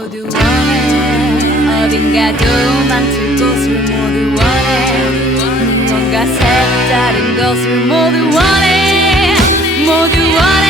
모두 원해. 어딘가 도망칠 곳을 모두 원해. 뭔가 색다른 것을 모두 원해. 모두 원해.